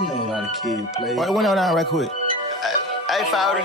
You know how the kid play. Wait, went on down right quick. Hey, Fowdy.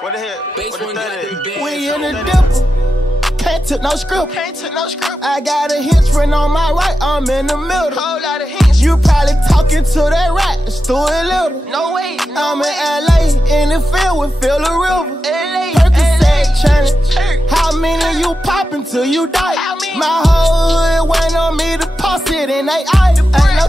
What the hell? What the third is? We in the dipper. Can't took no script. Can't take no script. I got a henchman on my right, I'm in the middle. Whole lot of hints. You probably talking to that rat, Stuart Little. No way. No I'm way. in LA, in the field with Phil the River. LA. Percocet challenge. Church. How many you popping till you die? My whole hood went on me to post it in they eye. Ain't no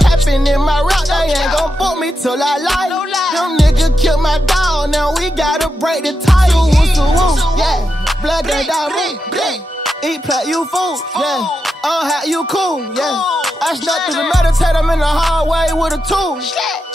capping in my rock, they ain't gon' book me till I lie. Them niggas killed my dog, now we gotta break the tie. Woo, woo, woo, woo. Yeah, blood that dog, Blick, woo. blick. Yeah. Eat plat, you fool, yeah. Oh, how you cool, yeah. I snuck through the meditate, I'm in the hallway with a tool.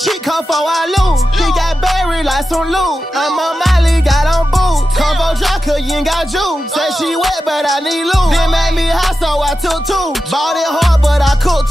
She come for I lose. He got buried like some loot. I'm on Molly, got on boots. Come for cause you ain't got juice. Say she wet, but I need loot. Then made me hot, so I took two. Bought it hard, but I cooked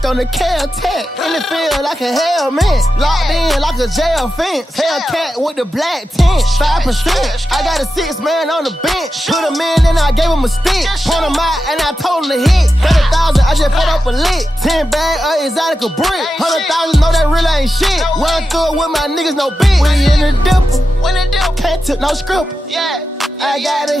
back on the Caltech. Really feel like a helmet. Locked in like a jail fence. Hellcat with the black tint. 5%. I got a six man on the bench. Put him in, and I gave him a stick. Point him out, and I told him to hit. 30,000, I just fed up a lick. 10 bag of exotic brick. 100,000, know that really ain't shit. Run through it with my niggas, no bitch. We in the dipper. When it do? Can't took no script. Yeah. I got a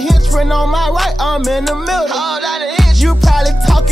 henchman on my right, I'm in the middle. Whole lot of hints. You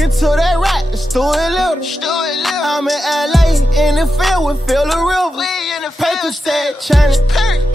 probably talking to that rat, Stuart Little. Stuart Little. I'm in LA, in the field with Phil the River. We in the field. Percocet challenge.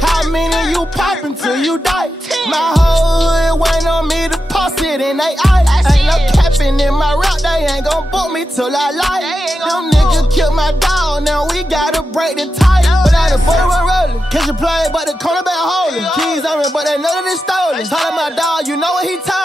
How many you popping till you die? Ten. My whole hood went on me to post it in they eye. I Ain't no capping in my rock, they ain't gon' book me till I lie. Ain't Them niggas killed my dog, now we gotta break the tie. No, But I the it. run rolling. Catch a play, but the corner back holding. They Keys on me, but they know that it's stolen. Told my dog, you know what he told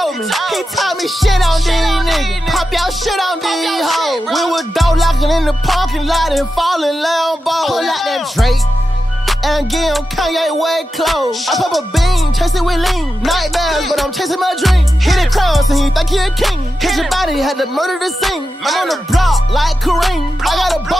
shit on these hoes. We was door locking in the parking lot and falling Lambo. Pull out that Drake and get on Kanye West clothes. I pop a bean, chase it with lean. Nightmares, but I'm chasing my dream. Hit it cross and he think he a king. Hit your body, had to murder the scene. I'm on the block like Kareem. I got a bomb like Hussein. Running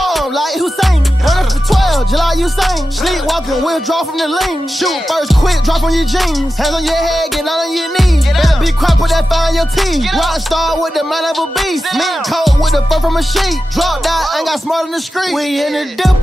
for 12, July Usain. Sleepwalking, withdraw from the lean. Shoot first, quick, drop on your jeans. Hands on your head, get down on your knees. Better be quiet, put that fire in your teeth. Rock star with the mind of a beast. Mint coat with the fur from a sheep. Drop that, ain't got smart in the street. We in the dipper.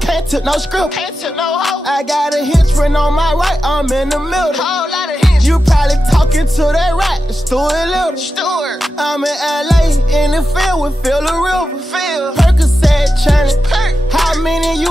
Can't took no script. Can't take no hoe. I got a henchman on my right, I'm in the middle. Whole lot of. You probably talking to that rat, Stuart Little. Stuart. I'm in LA, in the field with Phil the River. Phil.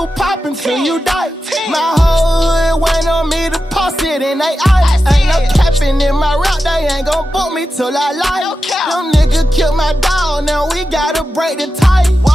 Many you popping till you die? My whole hood went on me to post it in they eye. I see Ain't no capping in my rock, they ain't gon' book me till I lie. No. Them niggas killed my dog, now we gotta break the tie.